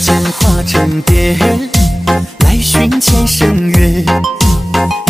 剑化成蝶，来寻前生缘，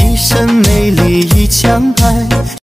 一身美丽一腔爱。